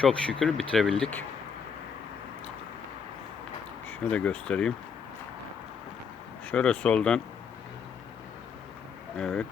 çok şükür bitirebildik. Şöyle göstereyim. Şöyle soldan Evet.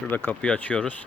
Şurada kapıyı açıyoruz.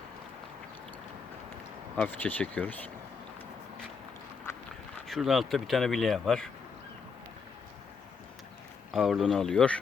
Hafifçe çekiyoruz. Şurada altta bir tane bileğe var. Ağırlığını alıyor.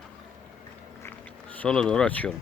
Sola doğru açıyorum.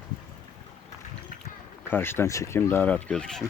Karşıdan çekeyim daha rahat gözüksün.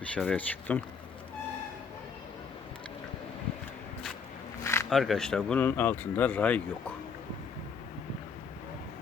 Dışarıya çıktım. Arkadaşlar bunun altında ray yok.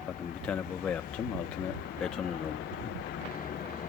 Bakın bir tane baba yaptım. Altına betonu doldurdum.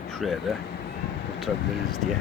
Şuraya da oturabiliriz diye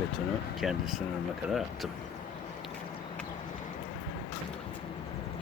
betonu kendi sınırıma kadar attım.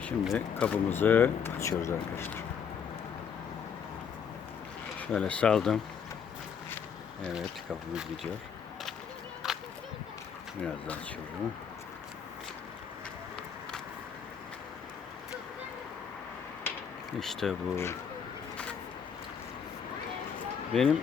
Şimdi kapımızı açıyoruz arkadaşlar. Şöyle saldım. Evet kapımız gidiyor. Biraz daha açıyorum. İşte bu. Benim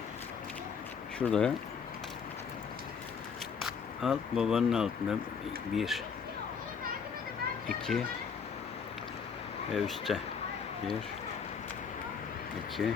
şurada alt babanın altında bir iki ve üstte bir iki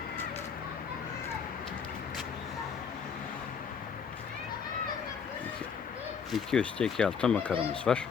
iki, iki üstte iki altta makaramız var.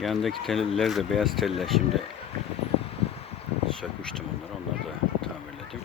Yandaki telleri de beyaz teller şimdi sökmüştüm onları. Onları da tamirledim.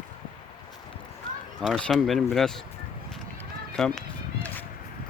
Arsam benim biraz tam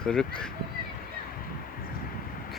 kırık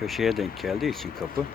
köşeye denk geldiği için kapı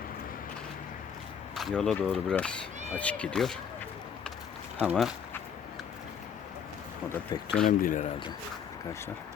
yola doğru biraz açık gidiyor. Ama o da pek de önemli değil herhalde arkadaşlar.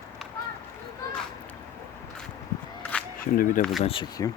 Şimdi bir de buradan çekeyim.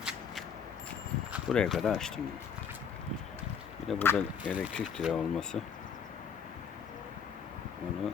Buraya kadar açtım. Bir de burada elektrik direği olması. Onu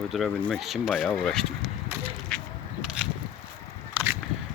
uydurabilmek için bayağı uğraştım.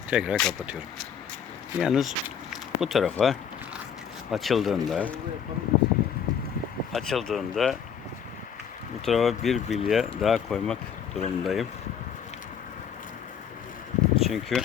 Tekrar kapatıyorum. Yalnız bu tarafa açıldığında açıldığında bu tarafa bir bilye daha koymak durumundayım. Çünkü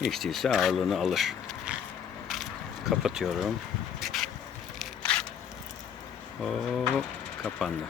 hiç değilse ağırlığını alır. Kapatıyorum. O kapandı.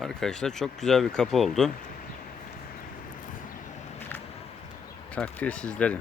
Arkadaşlar çok güzel bir kapı oldu. Takdir sizlerin.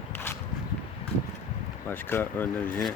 Başka önerici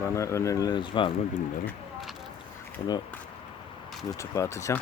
bana önerileriniz var mı bilmiyorum. Bunu YouTube'a atacağım.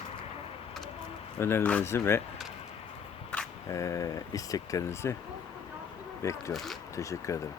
Önerilerinizi ve eee isteklerinizi bekliyorum. Teşekkür ederim.